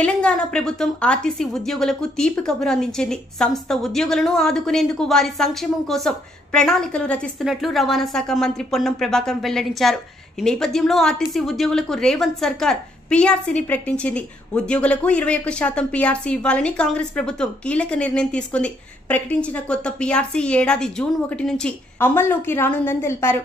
తెలంగాణ ప్రభుత్వం ఆర్టీసీ ఉద్యోగులకు తీపి కబురు అందించింది. సంస్థ ఉద్యోగులను ఆదుకునేందుకు వారి సంక్షేమం కోసం ప్రణాళికలు రచిస్తున్నట్లు రవాణా శాఖ మంత్రి పొన్నం ప్రభాకర్ వెల్లడించారు. ఈ నేపథ్యంలో ఆర్టీసీ ఉద్యోగులకు రేవంత్ సర్కార్ పీఆర్సీని ప్రకటించింది. ఉద్యోగులకు ఇరవై ఒక్క శాతం పీఆర్సీ ఇవ్వాలని కాంగ్రెస్ ప్రభుత్వం కీలక నిర్ణయం తీసుకుంది. ప్రకటించిన కొత్త పీఆర్సీ ఏడాది జూన్ ఒకటి నుంచి అమల్లోకి రానుందని తెలిపారు.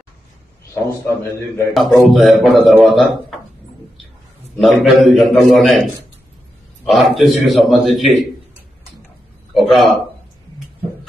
సంస్థ ప్రభుత్వం ఏర్పడిన తర్వాత నలభై ఐదు గంటల్లోనే ఆర్టీసీకి సంబంధించి ఒక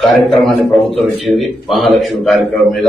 కార్యక్రమాన్ని ప్రభుత్వం ఇచ్చింది. మహాలక్ష్మి కార్యక్రమం మీద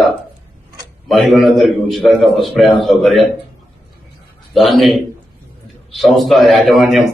మహిళలందరికీ ఉచితంగా బస్ ప్రయాణ సౌకర్యం. దాన్ని సంస్థ యాజమాన్యం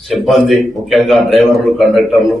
సిబ్బంది ముఖ్యంగా డ్రైవర్లు కండక్టర్లు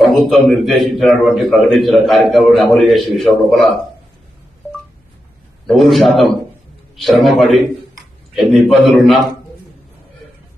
ప్రభుత్వం నిర్దేశించినటువంటి ప్రకటించిన కార్యక్రమాన్ని అమలు చేసే విషయం లోపల నూరు శాతం శ్రమపడి ఎన్ని ఇబ్బందులున్నా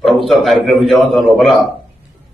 ప్రభుత్వ కార్యక్రమం విజయవంతం లోపల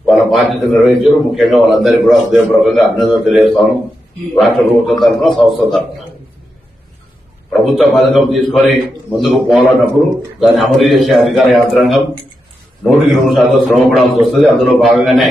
వాళ్ళ బాధ్యత నిర్వహించారు ముఖ్యంగా వాళ్ళందరికీ కూడా హృదయపూర్వకంగా అభినందనలు తెలియజేస్తాను. రాష్ట్ర ప్రభుత్వం తరఫున సంస్థ తరఫున. ప్రభుత్వ పథకం తీసుకొని ముందుకు పోవాలన్నప్పుడు దాన్ని అమలు చేసే అధికార యంత్రాంగం నూటికి నూరు శాతం శ్రమపడాల్సి వస్తుంది. అందులో భాగంగానే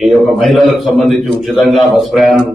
ఈ యొక్క మహిళలకు సంబంధించి ఉచితంగా బస్ ప్రయాణం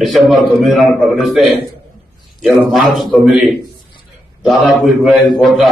డిసెంబర్ తొమ్మిది నాడు ప్రకటిస్తే ఇవాళ మార్చి తొమ్మిది దాదాపు ఇరవై ఐదు కోట్ల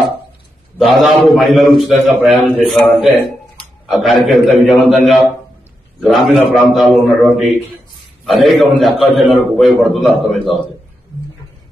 దాదాపు మహిళలు ఉచితంగా ప్రయాణం చేశారంటే ఆ కార్యక్రమం ఎంత విజయవంతంగా గ్రామీణ ప్రాంతాల్లో ఉన్నటువంటి అనేక మంది అక్కా చెల్లెలకు ఉపయోగపడుతుందో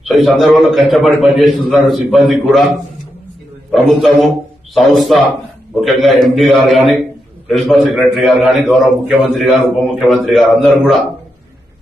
సో ఈ సందర్భంలో కష్టపడి పనిచేస్తున్న సిబ్బందికి కూడా. ప్రభుత్వము సంస్థ ముఖ్యంగా ఎండీ గారు గాని ప్రిన్సిపల్ సెక్రటరీ గారు గాని గౌరవ ముఖ్యమంత్రి గారు ఉప ముఖ్యమంత్రి గారు అందరూ కూడా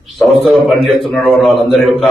సంస్థలో పనిచేస్తున్న వాళ్ళందరి యొక్క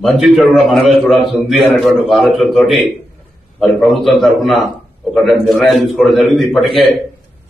మంచి చెడు కూడా మనమే చూడాల్సి ఉంది అనేటువంటి ఒక ఆలోచనతోటి మరి ప్రభుత్వం తరఫున ఒక రెండు నిర్ణయాలు తీసుకోవడం జరిగింది. ఇప్పటికే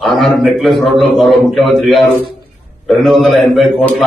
ఆనాడు నెక్లెస్ రోడ్లో గౌరవ ముఖ్యమంత్రి గారు రెండు వందల ఎనభై కోట్ల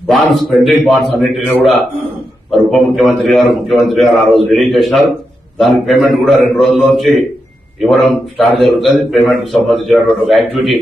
బాండ్స్ పెండింగ్ బాండ్స్ అన్నింటినీ కూడా మరి ఉప ముఖ్యమంత్రి గారు ముఖ్యమంత్రి గారు ఆ రోజు రిలీజ్ చేసినారు దానికి పేమెంట్ కూడా రెండు రోజుల నుంచి ఇవ్వడం స్టార్ట్ జరుగుతుంది. పేమెంట్ సంబంధించినటువంటి ఒక యాక్టివిటీ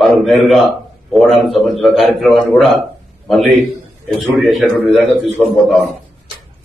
వారు నేరుగా పోవడానికి సంబంధించిన కార్యక్రమాన్ని కూడా మళ్ళీ ఎగ్జిక్యూట్ చేసేటువంటి విధంగా తీసుకొని పోతా ఉన్నాం.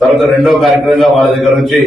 తర్వాత రెండో కార్యక్రమంగా వాళ్ళ దగ్గర నుంచి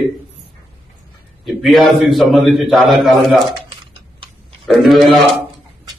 ఈ పీఆర్సీకి సంబంధించి చాలా కాలంగా రెండు వేల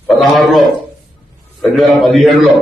పదహారులో రెండు వేల పదిహేడులో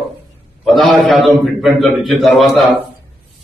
పదహారు శాతం ఫిట్మెంట్ ఇచ్చిన తర్వాత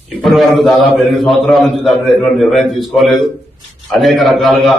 ఇప్పటి వరకు దాదాపు ఎనిమిది సంవత్సరాల నుంచి దాని మీద ఎటువంటి నిర్ణయం తీసుకోలేదు. అనేక రకాలుగా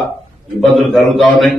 ఇబ్బందులు జరుగుతూ ఉన్నాయి.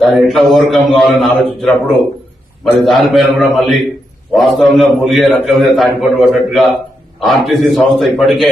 దాన్ని ఎట్లా ఓవర్కమ్ కావాలని ఆలోచించినప్పుడు మరి దానిపైన కూడా మళ్ళీ వాస్తవంగా ములిగే రకం మీద తాటిపట్టు ఆర్టీసీ సంస్థ ఇప్పటికే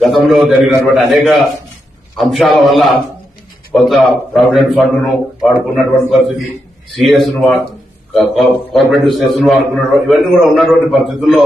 గతంలో జరిగినటువంటి అనేక అంశాల వల్ల కొంత ప్రావిడెంట్ ఫండ్ను వాడుకున్నటువంటి పరిస్థితి సిఎస్ను వా- కో- కోఆపరేటివ్ సెస్ను వాడుకున్నటువంటి ఇవన్నీ కూడా ఉన్నటువంటి పరిస్థితుల్లో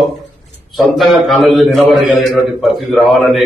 సొంతంగా కాలేజీలో నిలబడగలిగేటువంటి పరిస్థితి రావాలని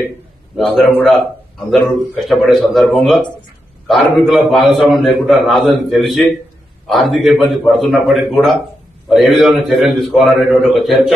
అందరం కూడా అందరూ కష్టపడే సందర్భంగా కార్మికుల భాగస్వామ్యం లేకుండా రాదని తెలిసి ఆర్థిక ఇబ్బంది పడుతున్నప్పటికీ కూడా మరి ఏ విధంగా చర్యలు తీసుకోవాలనేటువంటి ఒక చర్చ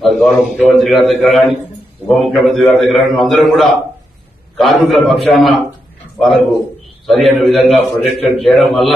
మరి గౌరవ ముఖ్యమంత్రి గారి దగ్గర కానీ ఉప ముఖ్యమంత్రి గారి దగ్గర కానీ అందరం కూడా కార్మికుల పక్షాన వాళ్ళకు సరి అయిన విధంగా ప్రొజెక్షన్ చేయడం వల్ల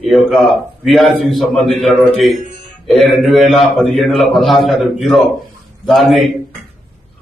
ఈ యొక్క పిఆర్సీకి సంబంధించినటువంటి ఏ రెండు వేల పదిహేడులో పదహారు శాతం జీరో దాన్ని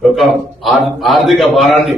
యొక్క ఆర్థిక భారాన్ని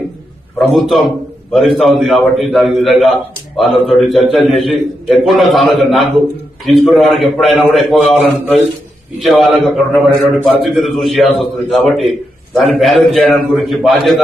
ప్రభుత్వం భరిస్తా ఉంది కాబట్టి దాని విధంగా వాళ్ళతో చర్చ చేసి ఎక్కువ ఆలోచన నాకు తీసుకునే వాళ్ళకి ఎప్పుడైనా కూడా ఎక్కువ కావాలంటుంది ఇచ్చే వాళ్ళకి అక్కడ ఉండబడేటువంటి పరిస్థితిని చూసి చేయాల్సి వస్తుంది కాబట్టి దాన్ని బ్యాలెన్స్ చేయడం గురించి బాధ్యత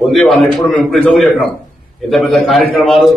ఉంది. వాళ్ళు ఎప్పుడు మేము ఇప్పుడు ఇంతకు చెప్పినాం. ఇంత పెద్ద కార్యక్రమాలు